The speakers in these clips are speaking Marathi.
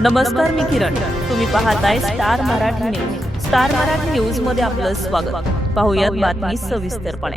नमस्कार मी किरण. तुम्ही पाहताय star Marathi news. Star Marathi न्यूजमध्ये आपलं स्वागत. पाहुयात बातमी सविस्तरपणे.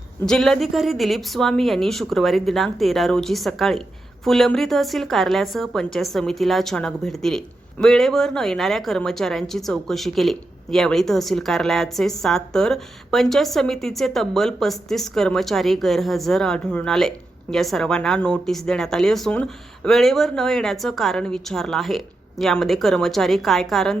जिल्हाधिकारी दिलीप स्वामी यांनी शुक्रवारी दिनांक तेरा रोजी सकाळी फुलंब्री तहसील कार्यालयासह पंचायत समितीला अचानक भेट दिली. वेळेवर न येणाऱ्या कर्मचाऱ्यांची चौकशी केली. यावेळी तहसील कार्यालयाचे सात तर पंचायत समितीचे तब्बल पस्तीस कर्मचारी गैरहजर आढळून आले. या सर्वांना नोटीस देण्यात आली असून वेळेवर न येण्याचं कारण विचारलं आहे. यामध्ये कर्मचारी काय कारण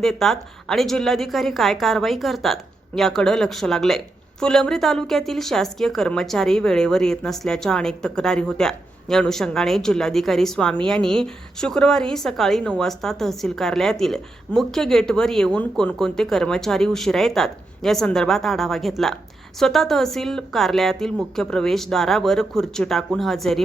देतात आणि जिल्हाधिकारी काय कारवाई करतात याकडं लक्ष लागलंय. फुलंब्री तालुक्यातील शासकीय कर्मचारी वेळेवर येत नसल्याच्या अनेक तक्रारी होत्या. या अनुषंगाने जिल्हाधिकारी स्वामी यांनी शुक्रवारी सकाळी नऊ वाजता तहसील कार्यालयातील मुख्य गेटवर येऊन कोणकोणते कर्मचारी उशिरा येतात या संदर्भात आढावा घेतला. स्वतः तहसील कार्यालयातील मुख्य प्रवेशद्वारावर खुर्ची टाकून हजेरी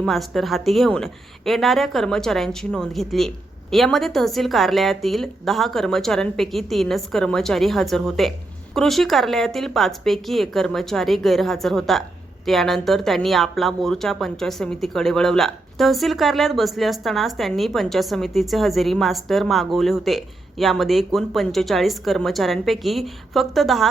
मास्टर हाती घेऊन येणाऱ्या कर्मचाऱ्यांची नोंद घेतली. यामध्ये तहसील कार्यालयातील दहा कर्मचाऱ्यांपैकी तीनच कर्मचारी हजर होते. कृषी कार्यालयातील पाचपैकी एक कर्मचारी गैरहजर होता. त्यानंतर त्यांनी आपला मोर्चा पंचायत समितीकडे वळवला. तहसील कार्यालयात बसले असतानाच त्यांनी पंचायत समितीचे हजेरी मास्टर मागवले होते. यामध्ये एकूण पंचेचाळीस कर्मचाऱ्यांपैकी फक्त दहा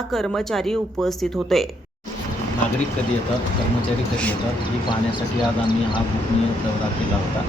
कर्मचारी उपस्थित होते. नागरिक कधी येतात? कर्मचारी कधी येतात? हे पाहण्यासाठी आज आम्ही हा गोपनीय दौरा केला होता.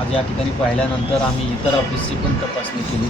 आज या ठिकाणी पाहिल्यानंतर आम्ही इतर ऑफिसची पण तपासणी केली.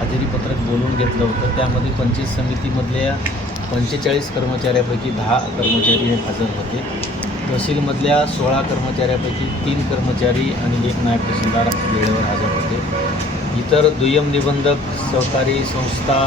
हजेरीपत्रक बोलून घेतलं होतं. त्यामध्ये पंचायत समितीमधल्या पंचेचाळीस कर्मचाऱ्यापैकी दहा कर्मचारी हे हजर होते. तहसीलमधल्या सोळा कर्मचाऱ्यापैकी तीन कर्मचारी आणि एक नायब तहसीलदार वेळेवर हजर होते. इतर दुय्यम निबंधक सहकारी संस्था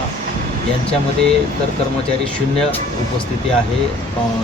यांच्यामध्ये तर कर्मचारी शून्य उपस्थिती आहे.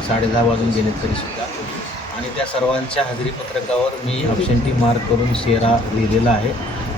साडेदहा वाजून गेले तरीसुद्धा आणि त्या सर्वांच्या हजेरीपत्रकावर मी अबसेंटी मार्क करून शेरा लिहिलेला आहे.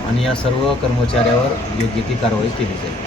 आणि या सर्व कर्मचाऱ्यावर योग्य ती कारवाई केली जाईल.